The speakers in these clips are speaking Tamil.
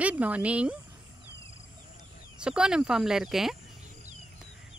குட் மார்னிங் சுக்கோனம் ஃபார்மில் இருக்கேன்.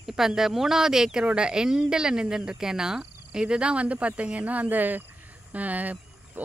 இப்போ அந்த மூணாவது ஏக்கரோட எண்டில் நின்றுருக்கேன்னா இதுதான் வந்து பார்த்திங்கன்னா அந்த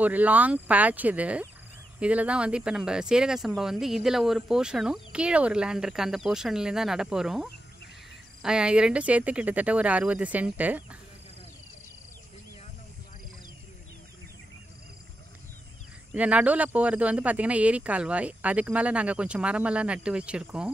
ஒரு லாங் பேட்ச் இது. இதில் தான் வந்து இப்போ நம்ம சீரக சம்பா வந்து இதில் ஒரு போர்ஷனும் கீழே ஒரு லேண்ட் இருக்குது அந்த போர்ஷன்லேயும் தான் நடப்போகிறோம் இது ரெண்டும் சேர்த்து கிட்டத்தட்ட ஒரு அறுபது சென்ட்டு இந்த நடுவில் போகிறது வந்து பார்த்திங்கன்னா ஏரி கால்வாய். அதுக்கு மேலே நாங்கள் கொஞ்சம் மரமெல்லாம் நட்டு வச்சுருக்கோம்.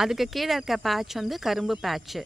அதுக்கு கீழே இருக்க பேட்ச் வந்து கரும்பு பேட்ச்சு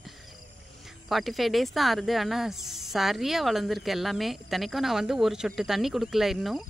ஃபார்ட்டி ஃபைவ் டேஸ் தான் ஆறுது. ஆனால் சரியாக வளர்ந்துருக்கு எல்லாமே. இத்தனைக்கும் நான் வந்து ஒரு சொட்டு தண்ணி கொடுக்கல இன்னும்.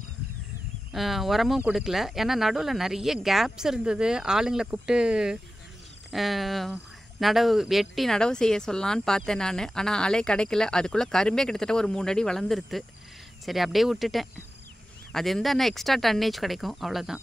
உரமும் கொடுக்கல. ஏன்னா நடுவில் நிறைய கேப்ஸ் இருந்தது. ஆளுங்களை கூப்பிட்டு நடவு வெட்டி நடவு செய்ய சொல்லலான்னு பார்த்தேன் நான். ஆனால் அலை கிடைக்கல. அதுக்குள்ளே கரும்பே கிட்டத்தட்ட ஒரு மூணு அடி வளர்ந்துருது சரி அப்படியே விட்டுட்டேன். அது இருந்தால் என்ன எக்ஸ்ட்ரா டன்னேஜ் கிடைக்கும் அவ்வளோதான்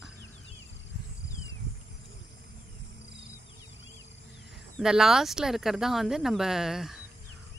இந்த லாஸ்ட்டில் இருக்கிறது தான் வந்து நம்ம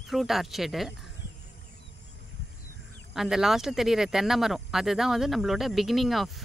ஃப்ரூட் ஆர்ச்சர்டு அந்த லாஸ்ட்டில் தெரிகிற தென்னை மரம் அதுதான் வந்து நம்மளோட beginning of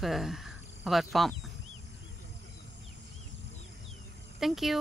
our farm thank you